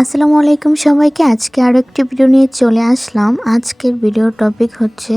আসসালামু আলাইকুম সবাইকে। আজকে আরও একটি ভিডিও নিয়ে চলে আসলাম। আজকের ভিডিওর টপিক হচ্ছে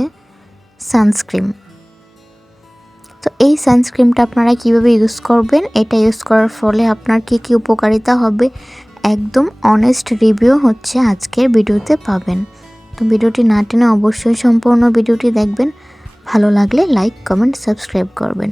সানস্ক্রিন তো এই সানস্ক্রিনটা আপনারা কীভাবে ইউজ করবেন? এটা ইউজ করার ফলে আপনার কি কি উপকারিতা হবে? একদম অনেস্ট রিভিউ হচ্ছে আজকের ভিডিওতে পাবেন। তো ভিডিওটি না টেনে অবশ্যই সম্পূর্ণ ভিডিওটি দেখবেন। ভালো লাগলে লাইক কমেন্ট সাবস্ক্রাইব করবেন।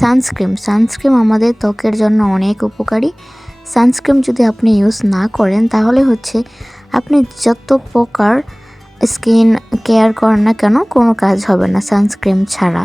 সানস্ক্রিন সানস্ক্রিন আমাদের ত্বকের জন্য অনেক উপকারী। সানস্ক্রিন যদি আপনি ইউজ না করেন, তাহলে হচ্ছে আপনি যত প্রকার স্কিন কেয়ার করেন না কেন, কোনো কাজ হবে না সানস্ক্রিন ছাড়া।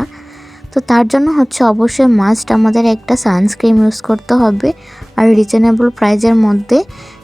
তো তার জন্য হচ্ছে অবশ্যই মাস্ট আমাদের একটা সানস্ক্রিন ইউজ করতে হবে। আর রিজনেবল প্রাইজের মধ্যে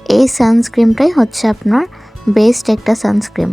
এই সানস্ক্রিনটাই হচ্ছে আপনার বেস্ট একটা সানস্ক্রিন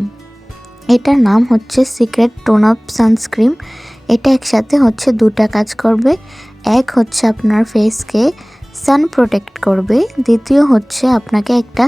এটার নাম হচ্ছে সিক্রেট টোন আপ সানস্ক্রিন এটা একসাথে হচ্ছে দুটা কাজ করবে। এক হচ্ছে আপনার ফেসকে সান প্রোটেক্ট করবে। দ্বিতীয় হচ্ছে আপনাকে একটা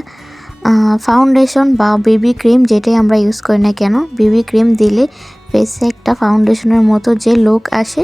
ফাউন্ডেশন বা বেবি ক্রিম যেটাই আমরা ইউজ করি না কেন বেবি ক্রিম দিলে ফেসে একটা ফাউন্ডেশনের মতো যে লুক আসে,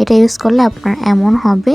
এটা ইউজ করলে আপনার এমন হবে।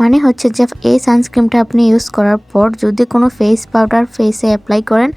মানে হচ্ছে যে এই সানস্ক্রিমটা আপনি ইউজ করার পর যদি কোনো ফেস পাউডার ফেসে অ্যাপ্লাই করেন,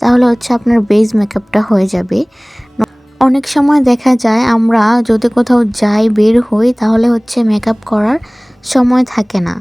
তাহলে হচ্ছে আপনার বেজ মেকআপটা হয়ে যাবে। অনেক সময় দেখা যায় আমরা যদি কোথাও যাই, বের হই, তাহলে হচ্ছে মেকআপ করার সময় থাকে না।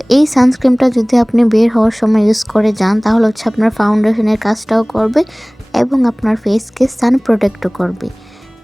তো এই সানস্ক্রিনটা যদি আপনি বের হওয়ার সময় ইউজ করে যান, তাহলে হচ্ছে আপনার ফাউন্ডেশনের কাজটাও করবে এবং আপনার ফেসকে সান প্রোটেক্টও করবে।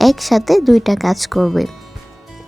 একসাথে দুইটা কাজ করবে।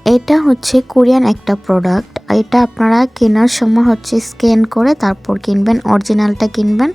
এটা হচ্ছে কোরিয়ান একটা প্রোডাক্ট এটা আপনারা কেনার সময় হচ্ছে স্ক্যান করে তারপর কিনবেন অরিজিনালটা কিনবেন।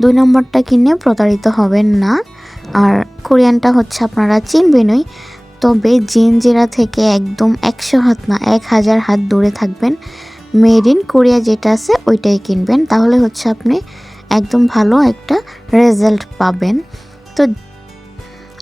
দুই নম্বরটা কিনে প্রতারিত হবেন না। আর কোরিয়ানটা হচ্ছে আপনারা চিনবেনই। তবে জিনজিরা থেকে একদম একশো হাত না, এক হাজার হাত দূরে থাকবেন। মেড ইন কোরিয়া যেটা আছে, ওইটাই কিনবেন। তাহলে হচ্ছে আপনি একদম ভালো একটা রেজাল্ট পাবেন। তো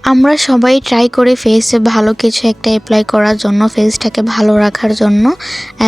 আমরা সবাই ট্রাই করি ফেসে ভালো কিছু একটা অ্যাপ্লাই করার জন্য ফেসটাকে ভালো রাখার জন্য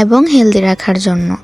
এবং হেলদি রাখার জন্য।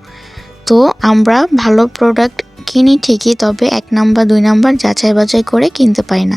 তো আমরা ভালো প্রোডাক্ট কিনি ঠিকই, তবে এক নাম্বার দুই নাম্বার যাচাই বাছাই করে কিনতে পারি না।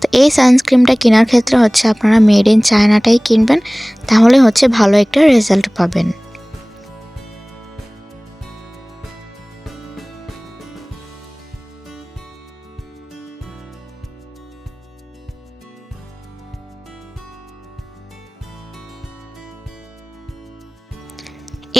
তো এই সানস্ক্রিনটা কেনার ক্ষেত্রে হচ্ছে আপনারা মেড ইন চায়নাটাই কিনবেন, তাহলে হচ্ছে ভালো একটা রেজাল্ট পাবেন।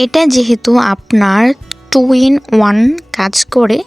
এটা যেহেতু আপনার টু ইন ওয়ান কাজ করে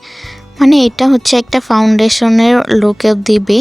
মানে এটা হচ্ছে একটা ফাউন্ডেশনের লুকেও দিবে,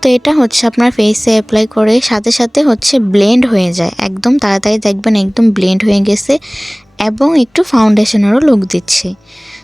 তো এটা হচ্ছে আপনার ফেসে অ্যাপ্লাই করে, সাথে সাথে হচ্ছে ব্লেন্ড হয়ে যায়। একদম তাড়াতাড়ি দেখবেন একদম ব্লেন্ড হয়ে গেছে এবং একটু ফাউন্ডেশনেরও লুক দিচ্ছে।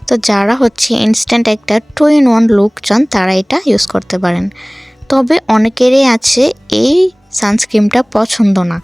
তো যারা হচ্ছে ইনস্ট্যান্ট একটা টু ইন ওয়ান লুক চান, তারা এটা ইউজ করতে পারেন। তবে অনেকেরই আছে, এই সানস্ক্রিনটা পছন্দ না।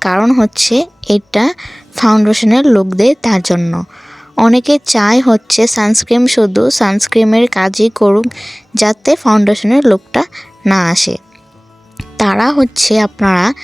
কারণ হচ্ছে এটা ফাউন্ডেশনের লুক দেয় তার জন্য। অনেকে চায় হচ্ছে সানস্ক্রিন শুধু সানস্ক্রিমের কাজই করুক যাতে ফাউন্ডেশনের লোকটা না আসে। তারা হচ্ছে আপনারা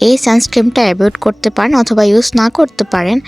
এই সানস্ক্রিনটা অ্যাভয়েড করতে পারেন অথবা ইউজ না করতে পারেন,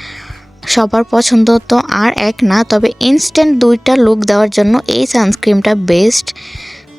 সবার পছন্দ তো আর এক না, তবে ইনস্ট্যান্ট দুইটা লুক দেওয়ার জন্য এই সানস্ক্রিনটা বেস্ট।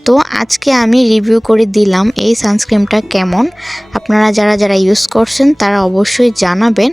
তো আজকে আমি রিভিউ করে দিলাম এই সানস্ক্রিমটা কেমন। আপনারা যারা যারা ইউজ করছেন তারা অবশ্যই জানাবেন।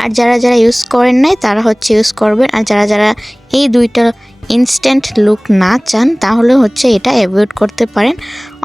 আর যারা যারা ইউজ করেন নাই তারা হচ্ছে ইউজ করবেন। আর যারা যারা এই দুইটা ইনস্ট্যান্ট লুক না চান তাহলে হচ্ছে এটা অ্যাভয়েড করতে পারেন।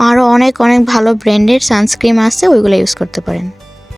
আরও অনেক অনেক ভালো ব্র্যান্ডের সানস্ক্রিম আছে, ওইগুলো ইউজ করতে পারেন।